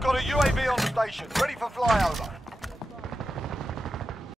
We've got a UAV on station, ready for flyover.